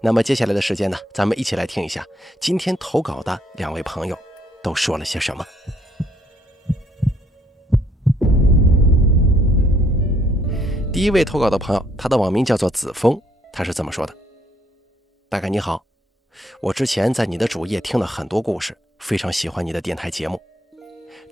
那么接下来的时间呢，咱们一起来听一下今天投稿的两位朋友都说了些什么。第一位投稿的朋友，他的网名叫做子枫，他是这么说的：“大概你好，我之前在你的主页听了很多故事，非常喜欢你的电台节目。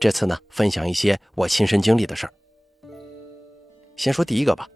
这次呢，分享一些我亲身经历的事儿。先说第一个吧，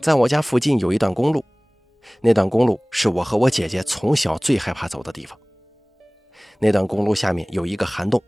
在我家附近有一段公路。”那段公路是我和我姐姐从小最害怕走的地方。那段公路下面有一个涵洞，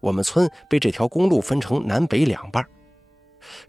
我们村被这条公路分成南北两半，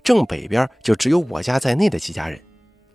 正北边就只有我家在内的几家人，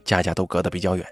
家家都隔得比较远。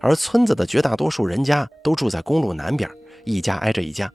而村子的绝大多数人家都住在公路南边，一家挨着一家。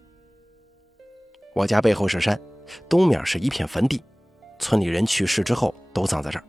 我家背后是山，东面是一片坟地，村里人去世之后都葬在这儿。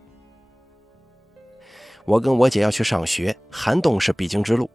我跟我姐要去上学，涵洞是必经之路。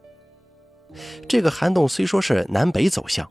这个涵洞虽说是南北走向，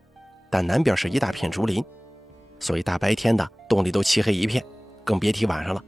但南边是一大片竹林，所以大白天的洞里都漆黑一片，更别提晚上了。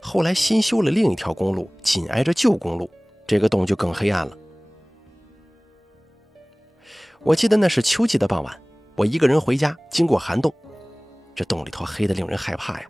后来新修了另一条公路，紧挨着旧公路，这个洞就更黑暗了。我记得那是秋季的傍晚，我一个人回家，经过涵洞，这洞里头黑得令人害怕呀，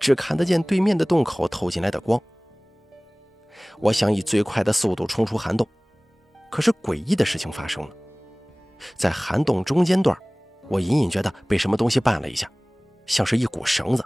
只看得见对面的洞口透进来的光。我想以最快的速度冲出涵洞，可是诡异的事情发生了，在涵洞中间段，我隐隐觉得被什么东西绊了一下，像是一股绳子，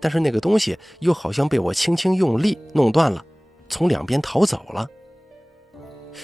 但是那个东西又好像被我轻轻用力弄断了，从两边逃走了。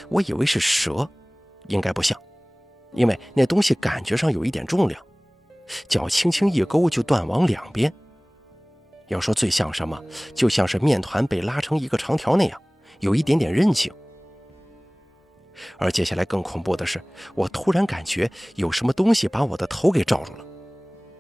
我以为是蛇，应该不像，因为那东西感觉上有一点重量，脚轻轻一勾就断往两边。要说最像什么，就像是面团被拉成一个长条那样，有一点点韧性。而接下来更恐怖的是，我突然感觉有什么东西把我的头给罩住了，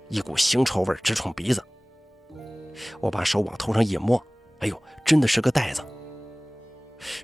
一股腥臭味直冲鼻子。我把手往头上一摸，哎呦，真的是个袋子。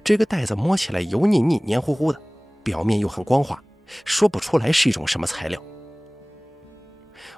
这个袋子摸起来油腻腻、黏糊糊的，表面又很光滑，说不出来是一种什么材料。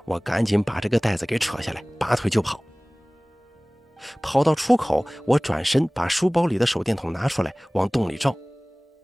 我赶紧把这个袋子给扯下来，拔腿就跑。跑到出口，我转身把书包里的手电筒拿出来，往洞里照，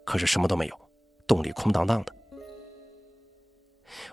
可是什么都没有，洞里空荡荡的。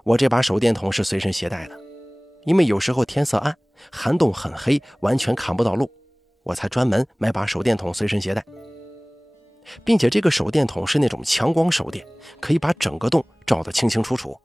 我这把手电筒是随身携带的，因为有时候天色暗，涵洞很黑，完全看不到路，我才专门买把手电筒随身携带，并且这个手电筒是那种强光手电，可以把整个洞照得清清楚楚。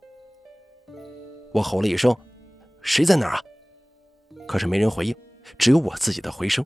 我吼了一声：“谁在那儿啊？”可是没人回应。只有我自己的回声。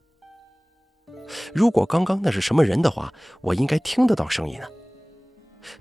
如果刚刚那是什么人的话，我应该听得到声音啊。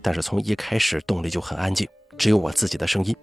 但是从一开始洞里就很安静，只有我自己的声音。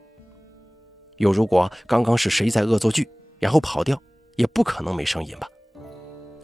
又如果刚刚是谁在恶作剧，然后跑掉，也不可能没声音吧？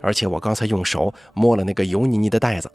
而且我刚才用手摸了那个油腻腻的袋子，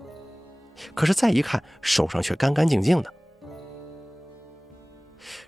可是再一看，手上却干干净净的。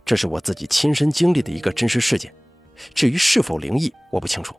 这是我自己亲身经历的一个真实事件，至于是否灵异，我不清楚。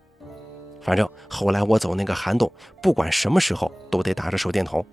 反正后来我走那个涵洞，不管什么时候都得打着手电筒，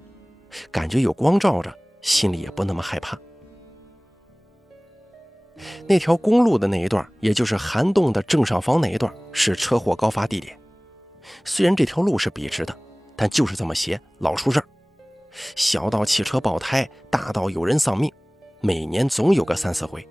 感觉有光照着，心里也不那么害怕。那条公路的那一段，也就是涵洞的正上方那一段，是车祸高发地点。虽然这条路是笔直的，但就是这么斜，老出事儿。小到汽车爆胎，大到有人丧命，每年总有个三四回。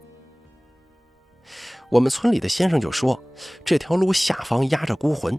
我们村里的先生就说，这条路下方压着孤魂。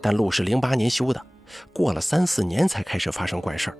但路是零八年修的，过了三四年才开始发生怪事儿。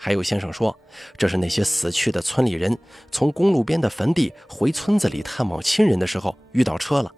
还有先生说，这是那些死去的村里人从公路边的坟地回村子里探望亲人的时候遇到车了，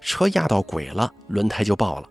车压到鬼了，轮胎就爆了。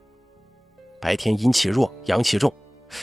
白天阴气弱，阳气重，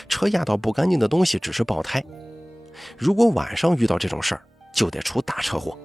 车压到不干净的东西只是爆胎。如果晚上遇到这种事儿，就得出大车祸。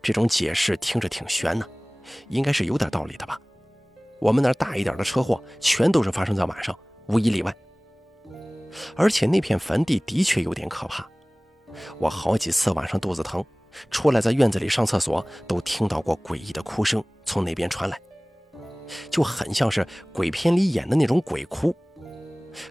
这种解释听着挺悬呢，应该是有点道理的吧。我们那儿大一点的车祸，全都是发生在晚上，无一例外。而且那片坟地的确有点可怕。我好几次晚上肚子疼，出来在院子里上厕所，都听到过诡异的哭声从那边传来，就很像是鬼片里演的那种鬼哭。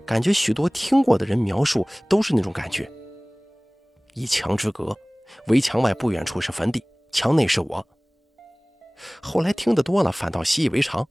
感觉许多听过的人描述都是那种感觉。一墙之隔，围墙外不远处是坟地，墙内是我。后来听得多了，反倒习以为常。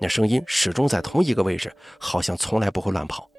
那声音始终在同一个位置，好像从来不会乱跑。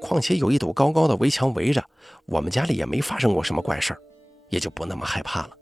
况且有一堵高高的围墙围着，我们家里也没发生过什么怪事儿，也就不那么害怕了。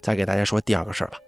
再给大家说第二个事儿吧。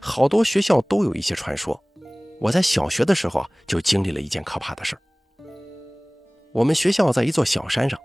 好多学校都有一些传说，我在小学的时候就经历了一件可怕的事儿。我们学校在一座小山上，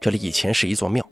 这里以前是一座庙，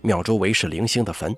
庙周围是零星的坟。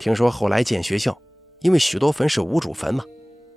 听说后来建学校，因为许多坟是无主坟嘛，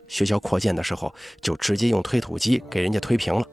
学校扩建的时候就直接用推土机给人家推平了，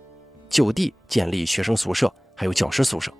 就地建立学生宿舍，还有教师宿舍。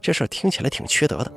这事儿听起来挺缺德的，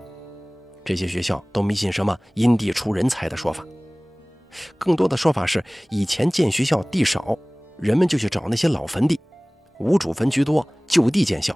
这些学校都迷信什么因地出人才的说法，更多的说法是以前建学校地少，人们就去找那些老坟地，无主坟居多，就地建校，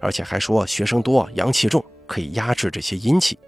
而且还说学生多，阳气重，可以压制这些阴气。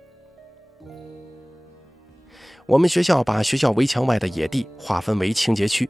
我们学校把学校围墙外的野地划分为清洁区，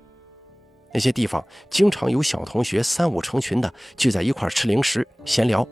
那些地方经常有小同学三五成群的聚在一块吃零食、闲聊，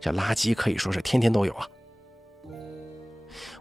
这垃圾可以说是天天都有啊。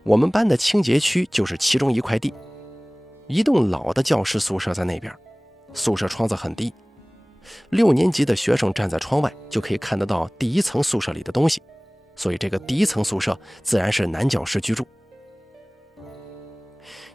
我们班的清洁区就是其中一块地，一栋老的教师宿舍在那边，宿舍窗子很低，六年级的学生站在窗外就可以看得到第一层宿舍里的东西，所以这个第一层宿舍自然是男教师居住。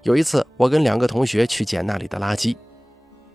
有一次，我跟两个同学去捡那里的垃圾。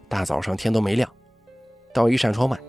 大早上天都没亮，到一扇窗外，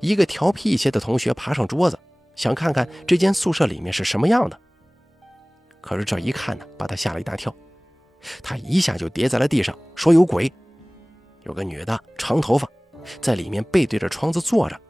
一个调皮一些的同学爬上桌子，想看看这间宿舍里面是什么样的。可是这一看呢，把他吓了一大跳，他一下就跌在了地上，说有鬼，有个女的，长头发，在里面背对着窗子坐着。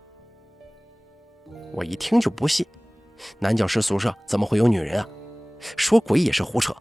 我一听就不信，男教师宿舍怎么会有女人啊？说鬼也是胡扯。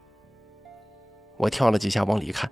我跳了几下往里看，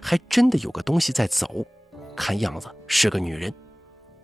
还真的有个东西在走，看样子是个女人，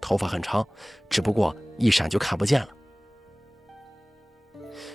头发很长，只不过一闪就看不见了。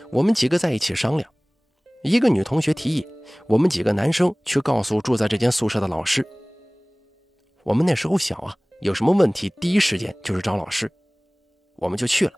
我们几个在一起商量，一个女同学提议，我们几个男生去告诉住在这间宿舍的老师。我们那时候小啊，有什么问题第一时间就是找老师，我们就去了。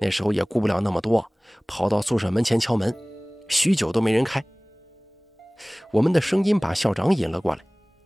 那时候也顾不了那么多，跑到宿舍门前敲门，许久都没人开。我们的声音把校长引了过来，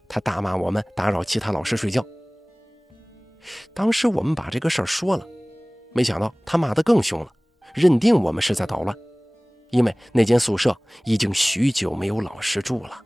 他大骂我们打扰其他老师睡觉。当时我们把这个事儿说了，没想到他骂得更凶了，认定我们是在捣乱，因为那间宿舍已经许久没有老师住了。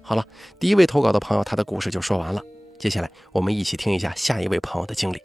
好了，第一位投稿的朋友，他的故事就说完了。接下来我们一起听一下下一位朋友的经历。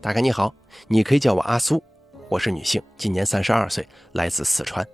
大概你好，你可以叫我阿苏。我是女性，今年三十二岁，来自四川。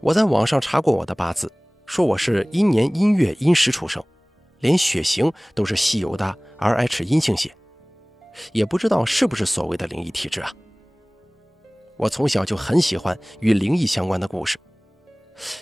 我在网上查过我的八字，说我是阴年阴月阴时出生，连血型都是稀有的 Rh 阴性血，也不知道是不是所谓的灵异体质啊。我从小就很喜欢与灵异相关的故事，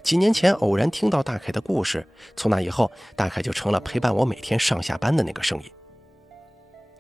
几年前偶然听到大凯的故事，从那以后，大凯就成了陪伴我每天上下班的那个声音。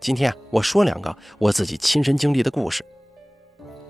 今天啊，我说两个我自己亲身经历的故事。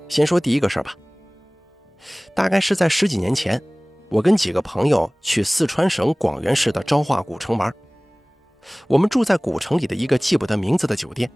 先说第一个事儿吧。大概是在十几年前，我跟几个朋友去四川省广元市的昭化古城玩。我们住在古城里的一个记不得名字的酒店。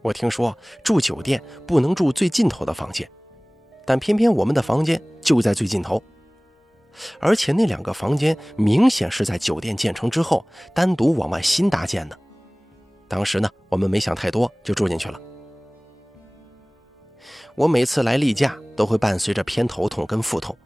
我听说住酒店不能住最尽头的房间，但偏偏我们的房间就在最尽头，而且那两个房间明显是在酒店建成之后单独往外新搭建的。当时呢，我们没想太多，就住进去了。我每次来例假都会伴随着偏头痛跟腹痛。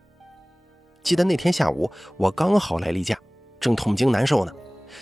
记得那天下午，我刚好来例假，正痛经难受呢，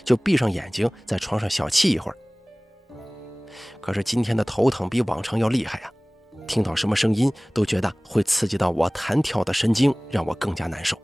就闭上眼睛在床上小憩一会儿。可是今天的头疼比往常要厉害呀，听到什么声音都觉得会刺激到我弹跳的神经，让我更加难受。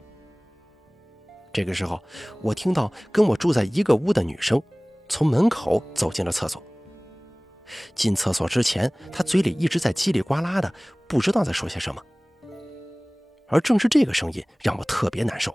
这个时候，我听到跟我住在一个屋的女生。从门口走进了厕所。进厕所之前，他嘴里一直在叽里呱啦的，不知道在说些什么。而正是这个声音让我特别难受。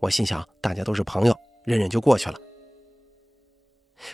我心想，大家都是朋友，忍忍就过去了。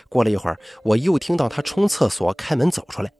过了一会儿，我又听到他冲厕所开门走出来，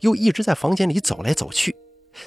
又一直在房间里走来走去，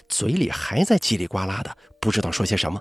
嘴里还在叽里呱啦的，不知道说些什么。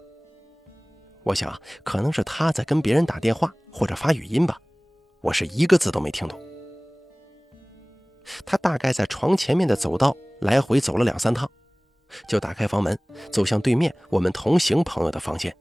我想，可能是他在跟别人打电话或者发语音吧，我是一个字都没听懂。他大概在床前面的走道来回走了两三趟，就打开房门，走向对面我们同行朋友的房间。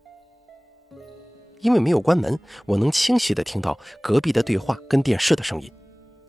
因为没有关门，我能清晰地听到隔壁的对话跟电视的声音，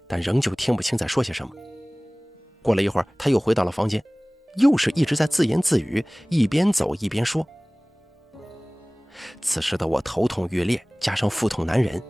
但仍旧听不清在说些什么。过了一会儿，他又回到了房间，又是一直在自言自语，一边走一边说。此时的我头痛欲裂，加上腹痛难忍，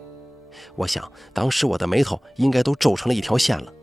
我想当时我的眉头应该都皱成了一条线了。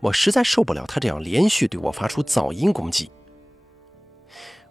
我实在受不了他这样连续对我发出噪音攻击。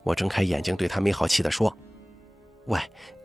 我睁开眼睛对他没好气地说：“喂。”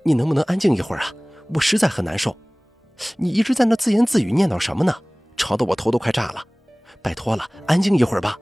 你能不能安静一会儿啊？我实在很难受。你一直在那自言自语念叨什么呢？吵得我头都快炸了。拜托了，安静一会儿吧。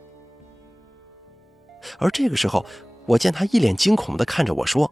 而这个时候，我见他一脸惊恐地看着我说：“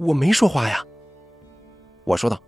我没说话呀。”我说道：“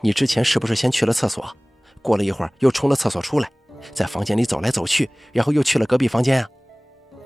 你之前是不是先去了厕所？过了一会儿又冲了厕所出来，在房间里走来走去，然后又去了隔壁房间啊？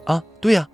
啊，对呀。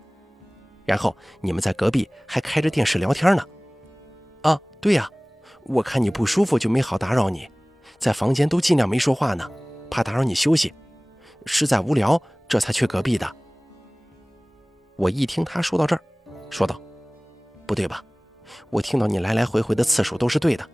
然后你们在隔壁还开着电视聊天呢。”啊，对呀，我看你不舒服就没好打扰你，在房间都尽量没说话呢，怕打扰你休息，实在无聊这才去隔壁的。我一听他说到这儿，说道：“不对吧？我听到你来来回回的次数都是对的，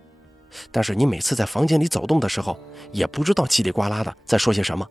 但是你每次在房间里走动的时候，也不知道叽里呱啦的在说些什么，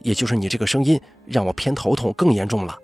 也就是你这个声音让我偏头痛更严重了。”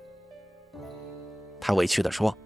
他委屈地说：“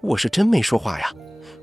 我是真没说话呀。”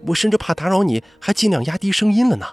我甚至怕打扰你，还尽量压低声音了呢。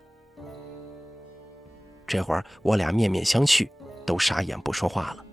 这会儿我俩面面相觑，都傻眼不说话了。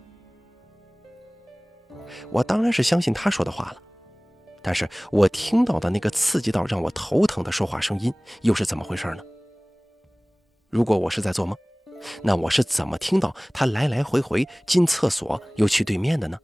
我当然是相信他说的话了，但是我听到的那个刺激到让我头疼的说话声音又是怎么回事呢？如果我是在做梦，那我是怎么听到他来来回回进厕所又去对面的呢？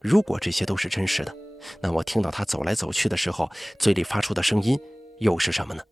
如果这些都是真实的。那我听到他走来走去的时候，嘴里发出的声音又是什么呢？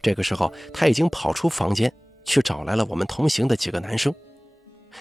这个时候，他已经跑出房间去找来了我们同行的几个男生，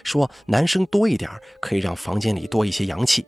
说男生多一点可以让房间里多一些阳气，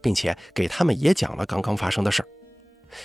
并且给他们也讲了刚刚发生的事儿，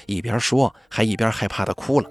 一边说还一边害怕的哭了。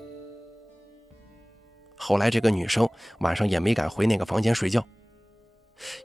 后来这个女生晚上也没敢回那个房间睡觉，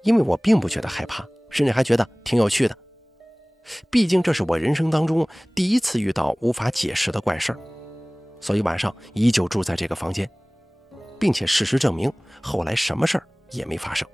因为我并不觉得害怕，甚至还觉得挺有趣的。毕竟这是我人生当中第一次遇到无法解释的怪事儿，所以晚上依旧住在这个房间，并且事实证明，后来什么事儿也没发生。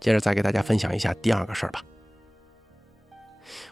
接着再给大家分享一下第二个事儿吧。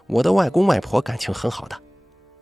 我的外公外婆感情很好的，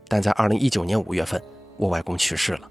但在二零一九年五月份，我外公去世了。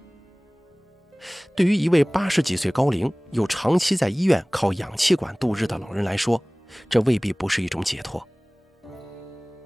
对于一位八十几岁高龄又长期在医院靠氧气管度日的老人来说，这未必不是一种解脱。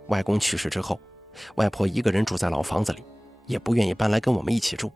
外公去世之后，外婆一个人住在老房子里，也不愿意搬来跟我们一起住。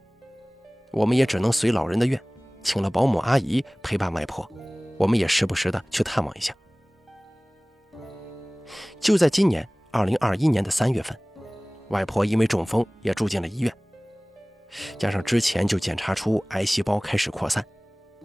我们也只能随老人的愿，请了保姆阿姨陪伴外婆。我们也时不时的去探望一下。就在今年二零二一年的三月份，外婆因为中风也住进了医院，加上之前就检查出癌细胞开始扩散，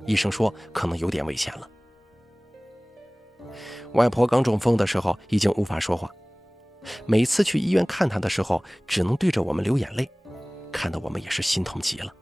医生说可能有点危险了。外婆刚中风的时候已经无法说话，每次去医院看她的时候，只能对着我们流眼泪，看得我们也是心痛极了。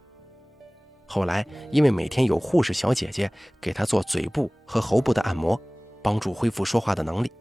后来因为每天有护士小姐姐给她做嘴部和喉部的按摩，帮助恢复说话的能力，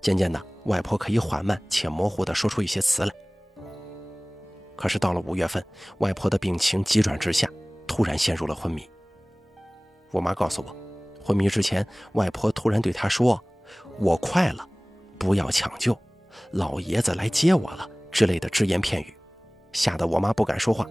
渐渐的，外婆可以缓慢且模糊地说出一些词来。可是到了五月份，外婆的病情急转直下，突然陷入了昏迷。我妈告诉我。昏迷之前，外婆突然对她说：“我快了，不要抢救，老爷子来接我了。”之类的只言片语，吓得我妈不敢说话，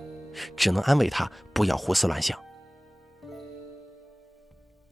只能安慰她不要胡思乱想。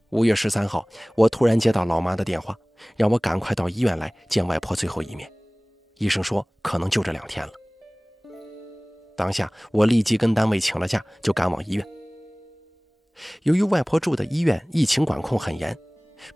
五月十三号，我突然接到老妈的电话，让我赶快到医院来见外婆最后一面。医生说可能就这两天了。当下，我立即跟单位请了假，就赶往医院。由于外婆住的医院疫情管控很严，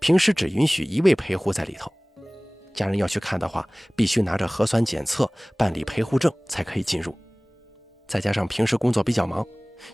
平时只允许一位陪护在里头，家人要去看的话，必须拿着核酸检测办理陪护证才可以进入。再加上平时工作比较忙，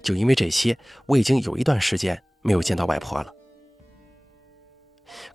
就因为这些，我已经有一段时间没有见到外婆了。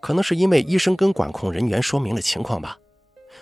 可能是因为医生跟管控人员说明了情况吧，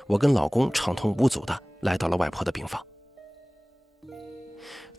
我跟老公畅通无阻的来到了外婆的病房。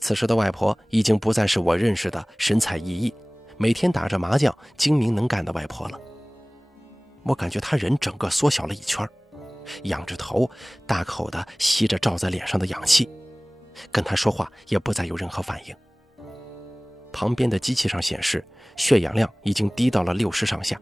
此时的外婆已经不再是我认识的神采奕奕、每天打着麻将、精明能干的外婆了。我感觉她人整个缩小了一圈，仰着头，大口的吸着罩在脸上的氧气，跟她说话也不再有任何反应。旁边的机器上显示血氧量已经低到了六十上下。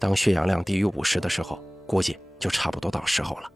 当血氧量低于五十的时候，估计就差不多到时候了，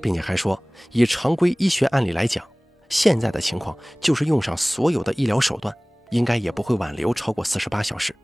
并且还说，以常规医学案例来讲，现在的情况就是用上所有的医疗手段，应该也不会挽留超过四十八小时，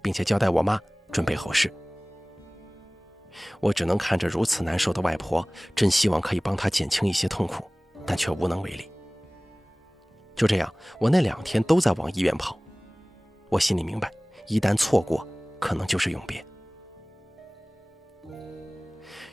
并且交代我妈准备后事。我只能看着如此难受的外婆，真希望可以帮她减轻一些痛苦，但却无能为力。就这样，我那两天都在往医院跑，我心里明白，一旦错过。可能就是永别。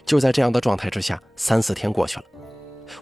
就在这样的状态之下，三四天过去了，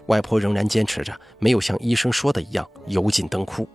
外婆仍然坚持着，没有像医生说的一样油尽灯枯。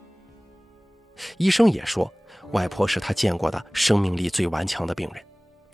医生也说，外婆是他见过的生命力最顽强的病人，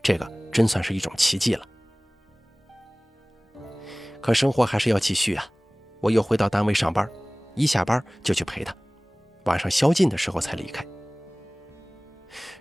这个真算是一种奇迹了。可生活还是要继续啊！我又回到单位上班，一下班就去陪她，晚上宵禁的时候才离开。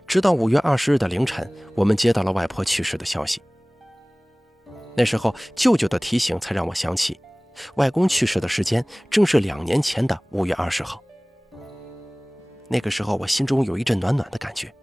直到五月二十日的凌晨，我们接到了外婆去世的消息。那时候，舅舅的提醒才让我想起，外公去世的时间正是两年前的五月二十号。那个时候，我心中有一阵暖暖的感觉。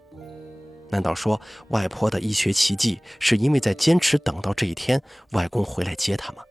难道说，外婆的医学奇迹是因为在坚持等到这一天，外公回来接她吗？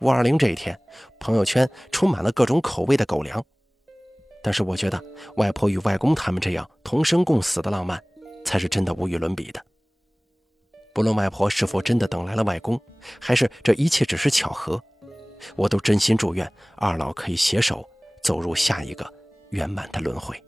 五二零这一天，朋友圈充满了各种口味的狗粮。但是我觉得，外婆与外公他们这样同生共死的浪漫，才是真的无与伦比的。不论外婆是否真的等来了外公，还是这一切只是巧合，我都真心祝愿二老可以携手走入下一个圆满的轮回。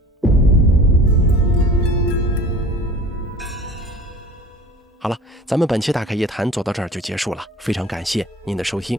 好了，咱们本期大开夜谈做到这儿就结束了，非常感谢您的收听。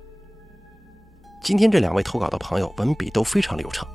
今天这两位投稿的朋友文笔都非常流畅。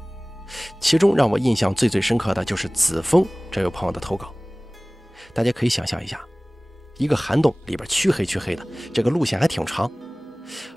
其中让我印象最最深刻的就是子枫这位朋友的投稿。大家可以想象一下，一个涵洞里边黢黑黢黑的，这个路线还挺长。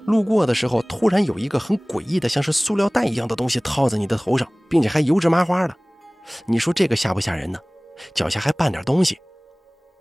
路过的时候，突然有一个很诡异的，像是塑料袋一样的东西套在你的头上，并且还油芝麻花的。你说这个吓不吓人呢？脚下还绊点东西，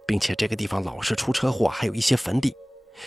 并且这个地方老是出车祸，还有一些坟地，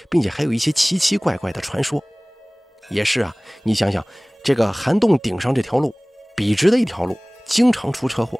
并且还有一些奇奇怪怪的传说。也是啊，你想想，这个涵洞顶上这条路。笔直的一条路，经常出车祸。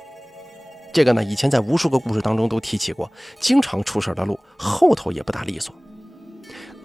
这个呢，以前在无数个故事当中都提起过。经常出事的路，后头也不大利索，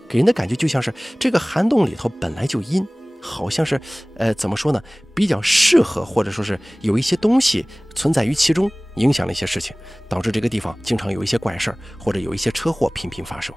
给人的感觉就像是这个涵洞里头本来就阴，好像是，呃，怎么说呢？比较适合，或者说是有一些东西存在于其中，影响了一些事情，导致这个地方经常有一些怪事儿，或者有一些车祸频频发生。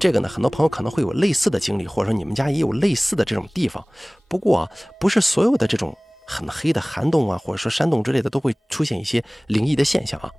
这个呢，很多朋友可能会有类似的经历，或者说你们家也有类似的这种地方。不过啊，不是所有的这种。很黑的涵洞啊，或者说山洞之类的，都会出现一些灵异的现象啊。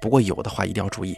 不过有的话一定要注意，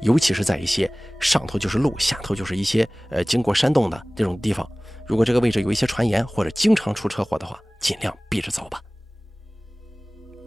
尤其是在一些上头就是路，下头就是一些呃经过山洞的这种地方，如果这个位置有一些传言或者经常出车祸的话，尽量避着走吧。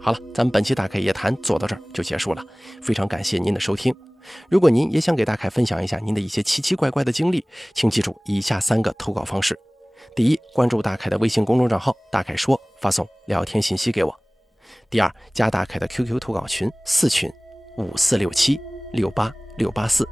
好了，咱们本期大凯夜谈做到这儿就结束了，非常感谢您的收听。如果您也想给大凯分享一下您的一些奇奇怪怪的经历，请记住以下三个投稿方式。第一，关注大凯的微信公众账号“大凯说”，发送聊天信息给我。第二，加大凯的 QQ 投稿群四群五四六七六八六八四，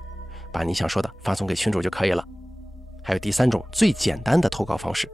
把你想说的发送给群主就可以了。还有第三种最简单的投稿方式，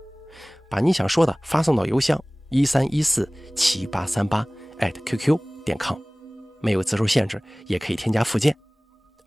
把你想说的发送到邮箱一三一四七八三八 @QQ 点 com，没有字数限制，也可以添加附件。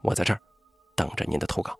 我在这儿等着您的投稿。